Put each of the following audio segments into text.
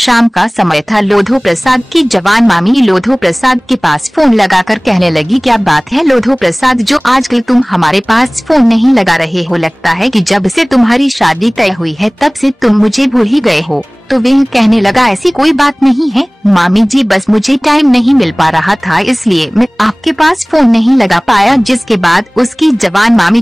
शाम का समय था। लोधो प्रसाद की जवान मामी लोधो प्रसाद के पास फ़ोन लगाकर कहने लगी, क्या बात है लोधो प्रसाद जो आजकल तुम हमारे पास फ़ोन नहीं लगा रहे हो? लगता है कि जब से तुम्हारी शादी तय हुई है, तब से तुम मुझे भूल ही गए हो। तो वे कहने लगा, ऐसी कोई बात नहीं है। मामी जी, बस मुझे टाइम नहीं मिल पा रहा था, इसलिए मैं आपके पास फ़ोन नहीं लगा पाया। जिसके बाद उसकी जवान मामी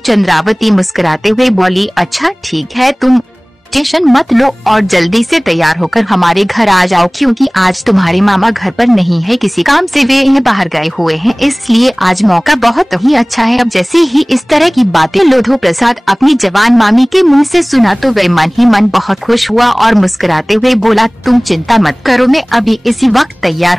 चंद्रावती मुस्कुराते हुए बोली अच्छा ठीक है, तुम टेंशन मत लो और जल्दी से तैयार होकर हमारे घर आ जाओ, क्योंकि आज तुम्हारे मामा घर पर नहीं है किसी काम से। वे यहाँ बाहर गए हुए हैं, इसलिए आज मौका बहुत ही अच्छा है। अब जैसे ही इस तरह की बातें लोधो प्रसाद अपनी जवान मामी के मुँह से सुना तो वे मन ही मन बहुत खुश हुआ और मुस्कुराते हुए बोला, तुम चिंता मत करो, मैं अभी इसी वक्त तैयार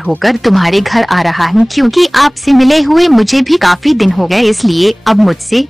होकर तुम्हारे घर आ रहा हूँ, क्योंकि आपसे मिले हुए मुझे भी काफ़ी दिन हो गए, इसलिए अब मुझसे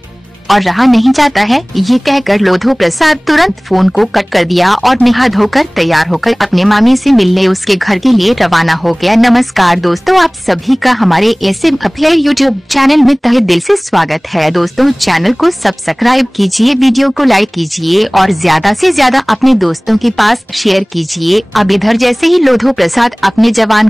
और रहा नहीं जाता है। ये कहकर लोधो प्रसाद तुरंत फ़ोन को कट कर दिया और निहा धोकर तैयार होकर अपने मामी से मिलने उसके घर के लिए रवाना हो गया। नमस्कार दोस्तों, आप सभी का हमारे ऐसे अफेयर यूट्यूब चैनल में तहे दिल से स्वागत है। दोस्तों, चैनल को सब्सक्राइब कीजिए, वीडियो को लाइक कीजिए और ज़्यादा से ज़्यादा अपने दोस्तों के पास शेयर कीजिए। अब इधर जैसे ही लोधो प्रसाद अपने जवान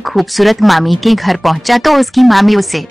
खूबसूरत मामी के घर पहुँचा तो उसकी मामी उसे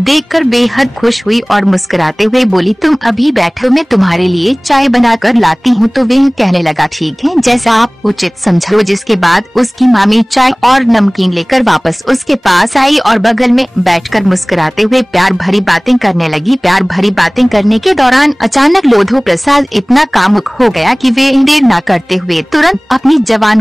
देखकर बेहद खुश हुई और मुस्कुराते हुए बोली, तुम अभी बैठो, मैं तुम्हारे लिए चाय बनाकर लाती हूँ। तो वह कहने लगा, ठीक है, जैसा आप उचित समझो। जिसके बाद उसकी मामी चाय और नमकीन लेकर वापस उसके पास आई और बगल में बैठकर मुस्कुराते हुए प्यार भरी बातें करने लगी। प्यार भरी बातें करने के दौरान अचानक लोधो प्रसाद इतना कामुक हो गया कि वे देर न करते हुए तुरंत अपनी जवान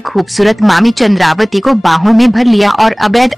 खूबसूरत मामी चंद्रावती को बाहों में भर लिया और अवैध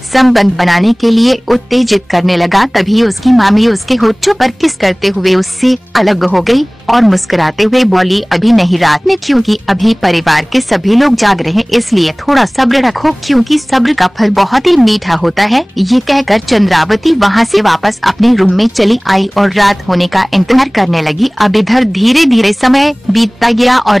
संबंध बनाने के लिए उत्तेजित करने लगा, तभी उसकी मामी उसके होठों पर किस करते हुए उससे अलग हो गई और मुस्कुराते हुए बोली, अभी नहीं रात में, क्योंकि अभी परिवार के सभी लोग जाग रहे हैं, इसलिए थोड़ा सब्र रखो, क्योंकि सब्र का फल बहुत ही मीठा होता है। ये कहकर चंद्रावती वहाँ से वापस अपने रूम में चली आई और रात होने का इंतज़ार करने लगी। अब इधर धीरे धीरे समय बीतता गया और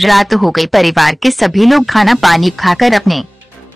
रात हो गई। परिवार के सभी लोग खाना पानी खाकर अपने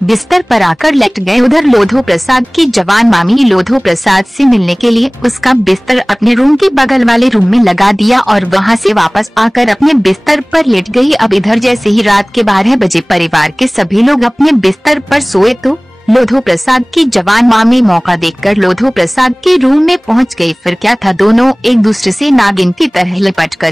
बिस्तर पर आकर लेट गए। उधर लोधो प्रसाद की जवान मामी लोधो प्रसाद से मिलने के लिए उसका बिस्तर अपने रूम के बगल वाले रूम में लगा दिया और वहाँ से वापस आकर अपने बिस्तर पर लेट गई। अब इधर जैसे ही रात के बारह बजे परिवार के सभी लोग अपने बिस्तर पर सोए तो लोधो प्रसाद की जवान मामी मौका देखकर लोधो प्रसाद के रूम में पहुँच गई। फिर क्या था? दोनों एक दूसरे से नागिन की तरह लिपटकर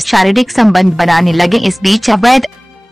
शारीरिक संबंध बनाने लगे। इस बीच अवैध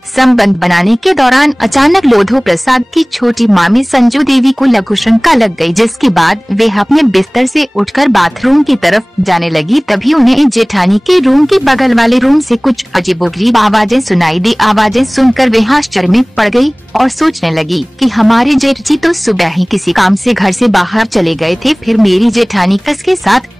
संबंध बनाने के दौरान अचानक लोधो प्रसाद की छोटी मामी संजू देवी को लघु शंका लग गई, जिसके बाद वे अपने बिस्तर से उठकर बाथरूम की तरफ़ जाने लगी। तभी उन्हें जेठानी के रूम के बगल वाले रूम से कुछ अजीबोगरीब आवाज़ें सुनाई दी। आवाज़ें सुनकर वे आश्चर्य में पड़ गई और सोचने लगी कि हमारे जेठ जी तो सुबह ही किसी काम से घर से बाहर चले गए थे, फिर मेरी जेठानी कसके साथ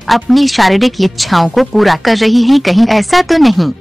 अपनी शारीरिक इच्छाओं को पूरा कर रही है, कहीं ऐसा तो नहीं।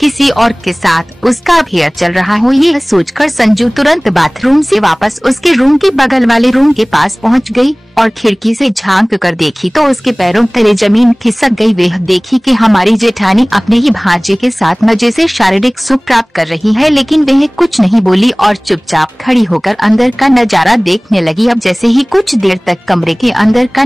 किसी और के साथ उसका अफेयर चल रहा हो, ये सोचकर संजू तुरंत बाथरूम से वापस उसके रूम के बगल वाले रूम के पास पहुँच गई और खिड़की से झाँक कर देखी तो उसके पैरों तले ज़मीन खिसक गई। वह देखी कि हमारी जेठानी अपने ही भांजे के साथ मज़े से शारीरिक सुख प्राप्त कर रही है, लेकिन वह कुछ नहीं बोली और चुपचाप खड़ी होकर अंदर का नज़ारा देखने लगी। अब जैसे ही कुछ देर तक कमरे के अंदर का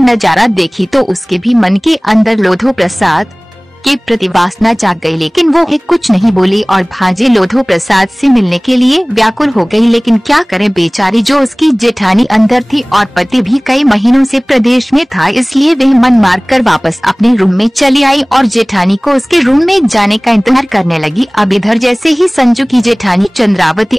नज़ारा देखी तो उसके भी मन के अंदर लोधो प्रसाद के प्रति वासना जाग गई, लेकिन वो कुछ नहीं बोली और भांजे लोधो प्रसाद से मिलने के लिए व्याकुल हो गई। लेकिन क्या करे बेचारी जो उसकी जेठानी अंदर थी और पति भी कई महीनों से प्रदेश में था, इसलिए वह मन मार कर वापस अपने रूम में चली आई और जेठानी को उसके रूम में जाने का इंतज़ार करने लगी। अब इधर जैसे ही संजू की जेठानी चंद्रावती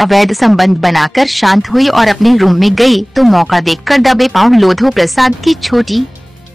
अवैध संबंध बनाकर शांत हुई और अपने रूम में गई तो मौका देखकर दबे पाँव लोधो प्रसाद की छोटी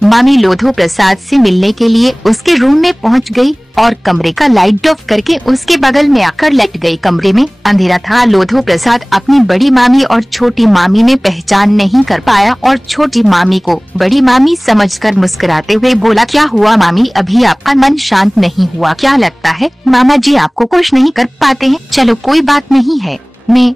मामी लोधो प्रसाद से मिलने के लिए उसके रूम में पहुँच गई और कमरे का लाइट ऑफ़ करके उसके बगल में आकर लेट गई। कमरे में अंधेरा था। लोधो प्रसाद अपनी बड़ी मामी और छोटी मामी में पहचान नहीं कर पाया और छोटी मामी को बड़ी मामी समझकर मुस्कुराते हुए बोला, क्या हुआ मामी? अभी आपका मन शांत नहीं हुआ। क्या लगता है? मामा जी आपको खुश नहीं कर पाते हैं। चलो, कोई बात नहीं है। मैं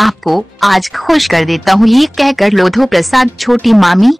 आपको आज खुश कर देता हूँ। ये कहकर लोधो प्रसाद छोटी मामी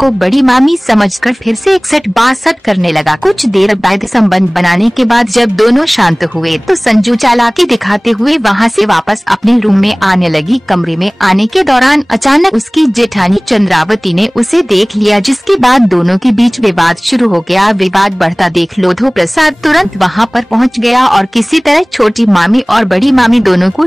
को बड़ी मामी समझकर फिर से इकसठ बासठ करने लगा। कुछ देर बाद संबंध बनाने के बाद जब दोनों शांत हुए तो संजू चालाकी दिखाते हुए वहाँ से वापस अपने रूम में आने लगी। कमरे में आने के दौरान अचानक उसकी जेठानी चंद्रावती ने उसे देख लिया, जिसके बाद दोनों के बीच विवाद शुरू हो गया। विवाद बढ़ता देख लोधो प्रसाद तुरंत वहाँ पर पहुँच गया और किसी तरह छोटी मामी और बड़ी मामी दोनों को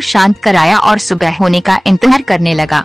शांत कराया और सुबह होने का इंतज़ार करने लगा।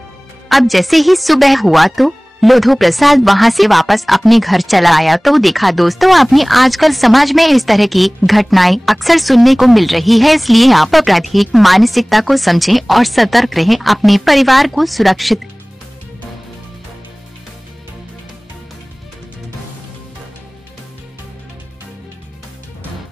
अब जैसे ही सुबह हुआ तो लोधो प्रसाद वहाँ से वापस अपने घर चला आया। तो देखा, दोस्तों, आपने आजकल समाज में इस तरह की घटनाएँ अक्सर सुनने को मिल रही है, इसलिए आप आपराधिक मानसिकता को समझें और सतर्क रहें, अपने परिवार को सुरक्षित